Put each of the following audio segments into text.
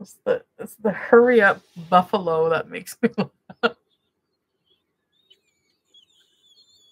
It's the it's the hurry up buffalo that makes me laugh.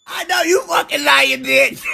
I know you fucking lying, bitch.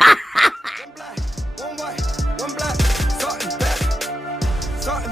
One black, one white, one black, salt and pepper, salt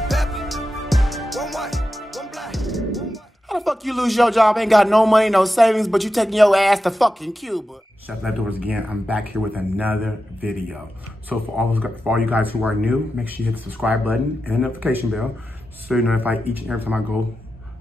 How the fuck you lose your job? Ain't got no money, no savings, but you taking your ass to fucking Cuba. Chef Leftovers again. I'm back here with another video. So for all those, for all you guys who are new, make sure you hit the subscribe button and the notification bell so you're notified each and every time I go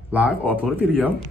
live or upload a video.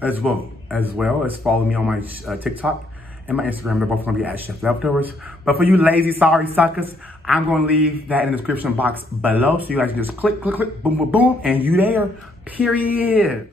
As well as well as follow me on my uh, TikTok and my Instagram. They're both gonna be at Chef Leftovers. But for you lazy, sorry suckers, I'm gonna leave that in the description box below so you guys can just click, click, click, boom, boom, boom, and you there. Period.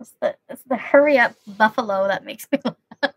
It's the it's the hurry up buffalo that makes me laugh.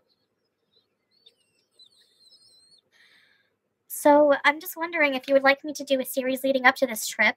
So I'm just wondering if you would like me to do a series leading up to this trip.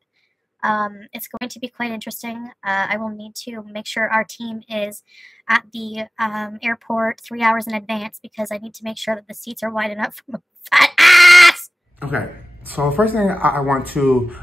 Um, it's going to be quite interesting. Uh, I will need to make sure our team is at the um, airport three hours in advance because I need to make sure that the seats are wide enough for my fat ass. Okay, so the first thing I I want to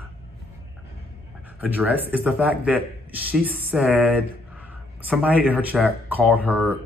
address is the fact that she said somebody in her chat called her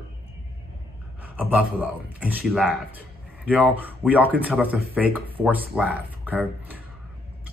a buffalo and she laughed. Y'all, we all can tell that's a fake forced laugh, okay?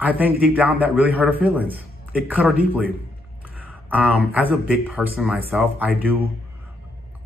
I think deep down that really hurt her feelings. It cut her deeply. Um, as a big person myself, I do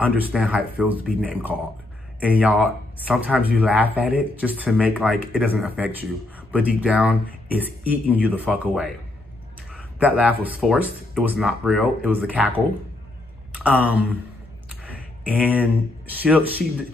understand how it feels to be name called. And y'all, sometimes you laugh at it just to make like it doesn't affect you. But deep down, it's eating you the fuck away. That laugh was forced. It was not real. It was a cackle. Um, and she, she,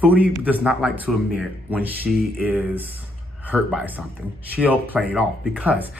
Foodie does not like to admit when she is hurt by something. She'll play it off because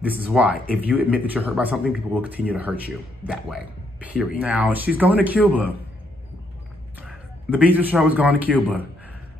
this is why. If you admit that you're hurt by something, people will continue to hurt you that way, period. Now, she's going to Cuba. The Beezer show is going to Cuba.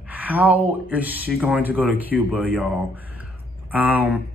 How is she going to go to Cuba, y'all? Um,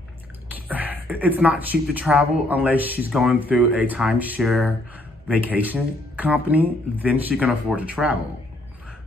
it's not cheap to travel unless she's going through a timeshare vacation company, then she can afford to travel.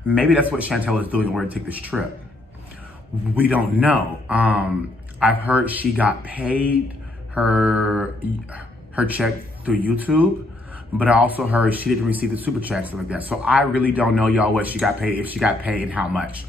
Maybe that's what Chantal is doing in order to take this trip. We don't know. Um, I've heard she got paid her her check through YouTube, but I also heard she didn't receive the super chat stuff like that. So I really don't know y'all what she got paid, if she got paid, and how much.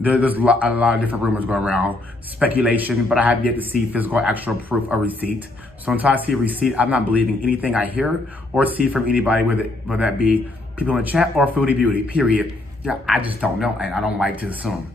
There, there's a lot, a lot of different rumors going around, speculation, but I have yet to see physical, actual proof or receipt. So until I see a receipt, I'm not believing anything I hear or see from anybody, whether, whether that be people in the chat or Foodie Beauty, period. Yeah, I just don't know, and I don't like to assume.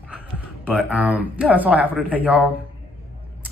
But um, yeah, that's all I have for today, y'all.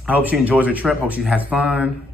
I hope she enjoys her trip. Hope she has fun.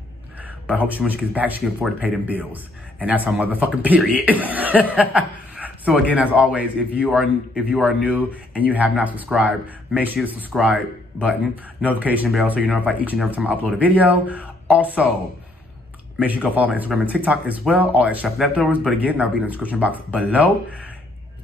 But I hope she, when she gets back, she can afford to pay them bills. And that's her motherfucking period. so again, as always, if you are if you are new and you have not subscribed, make sure you subscribe button, notification bell, so you're notified each and every time I upload a video. Also, make sure you go follow my Instagram and TikTok as well, all at Chef Leftovers. But again, that'll be in the description box below.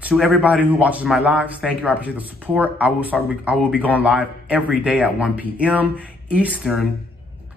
To everybody who watches my lives, thank you. I appreciate the support. I will start. I will be going live every day at 1 p.m. Eastern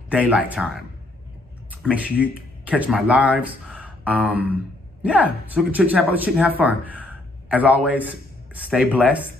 Daylight Time. Make sure you catch my lives. Um, yeah, so we can chit chat about the shit and have fun. As always, stay blessed,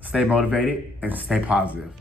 stay motivated, and stay positive.